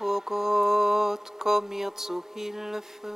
O Gott, komm mir zu Hilfe.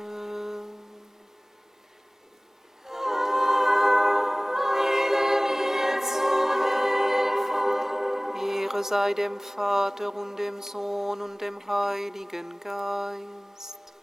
Ehre sei dem Vater und dem Sohn und dem Heiligen Geist,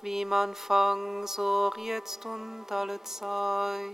wie im Anfang, so jetzt und alle Zeit.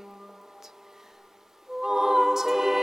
Und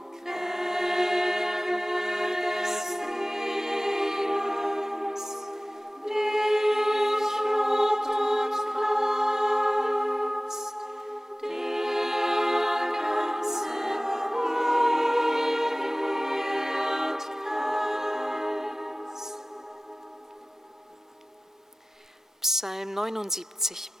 79.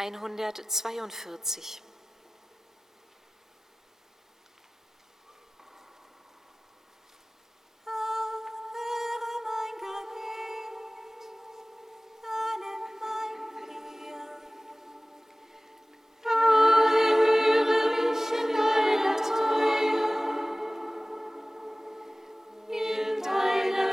142.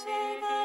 Psalm 142.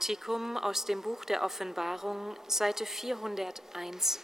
Kantikum aus dem Buch der Offenbarung, Seite 401.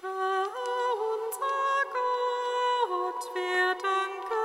Herr ah, unser Gott, wir danken.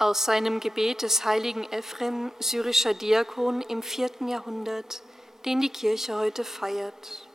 Aus seinem Gebet des heiligen Ephrem, syrischer Diakon im vierten Jahrhundert, den die Kirche heute feiert.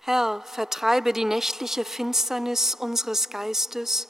Herr, vertreibe die nächtliche Finsternis unseres Geistes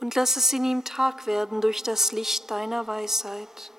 und lass es in ihm Tag werden durch das Licht deiner Weisheit.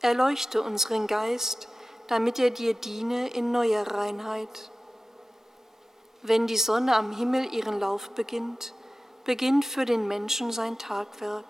Erleuchte unseren Geist, damit er dir diene in neuer Reinheit. Wenn die Sonne am Himmel ihren Lauf beginnt, beginnt für den Menschen sein Tagwerk.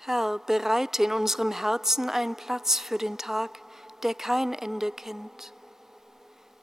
Herr, bereite in unserem Herzen einen Platz für den Tag, der kein Ende kennt.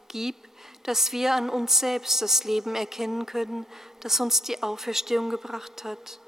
Gib, dass wir an uns selbst das Leben erkennen können, das uns die Auferstehung gebracht hat,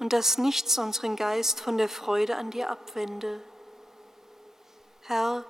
und dass nichts unseren Geist von der Freude an dir abwende. Herr,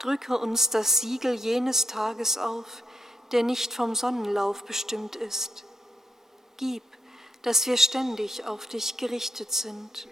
drücke uns das Siegel jenes Tages auf, der nicht vom Sonnenlauf bestimmt ist. Gib, dass wir ständig auf dich gerichtet sind.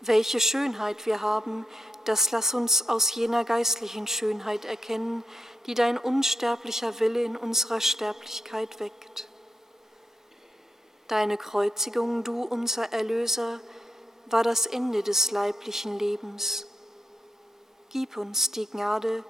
Welche Schönheit wir haben, das lass uns aus jener geistlichen Schönheit erkennen, die dein unsterblicher Wille in unserer Sterblichkeit weckt. Deine Kreuzigung, du unser Erlöser, war das Ende des leiblichen Lebens. Gib uns die Gnade,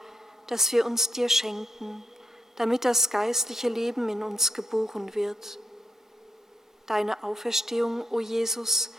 dass wir uns dir schenken, damit das geistliche Leben in uns geboren wird. Deine Auferstehung, o Jesus,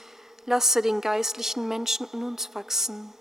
lasse den geistlichen Menschen in uns wachsen.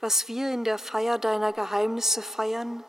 Was wir in der Feier deiner Geheimnisse feiern,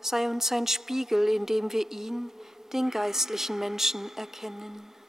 sei uns ein Spiegel, in dem wir ihn, den geistlichen Menschen, erkennen.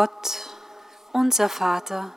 Gott, unser Vater,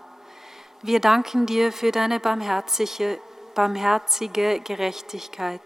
wir danken dir für deine barmherzige, barmherzige Gerechtigkeit,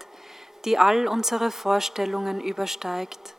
die all unsere Vorstellungen übersteigt.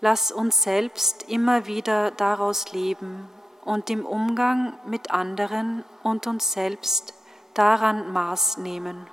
Lass uns selbst immer wieder daraus leben und im Umgang mit anderen und uns selbst daran Maß nehmen.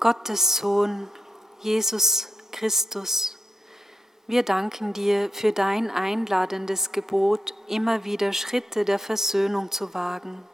Gottes Sohn, Jesus Christus, wir danken dir für dein einladendes Gebot, immer wieder Schritte der Versöhnung zu wagen.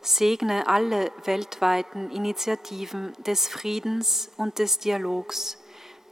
Segne alle weltweiten Initiativen des Friedens und des Dialogs,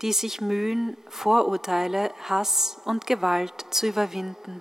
die sich mühen, Vorurteile, Hass und Gewalt zu überwinden.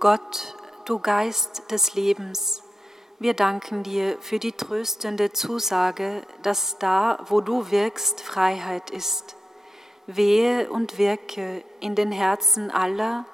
Gott, du Geist des Lebens, wir danken dir für die tröstende Zusage, dass da, wo du wirkst, Freiheit ist. Wehe und wirke in den Herzen aller,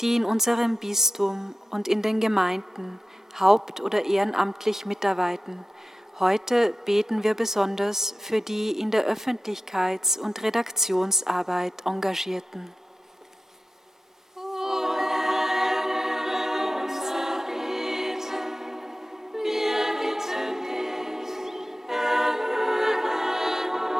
die in unserem Bistum und in den Gemeinden haupt- oder ehrenamtlich mitarbeiten. Heute beten wir besonders für die in der Öffentlichkeits- und Redaktionsarbeit Engagierten.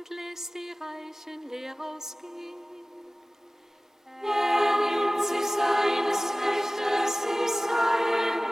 und lässt die Reichen leer ausgehen. Er nimmt sich seines Rechtes Israel.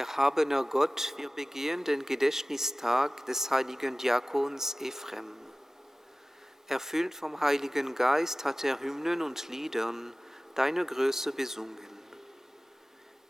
erhabener Gott, wir begehen den Gedächtnistag des heiligen Diakons Ephrem. Erfüllt vom Heiligen Geist hat er Hymnen und Liedern deine Größe besungen.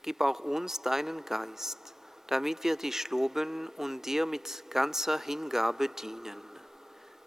Gib auch uns deinen Geist, damit wir dich loben und dir mit ganzer Hingabe dienen.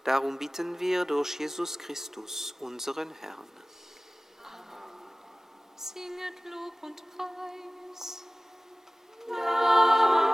Darum bitten wir durch Jesus Christus, unseren Herrn. Amen. Singet Lob und Preis. Amen.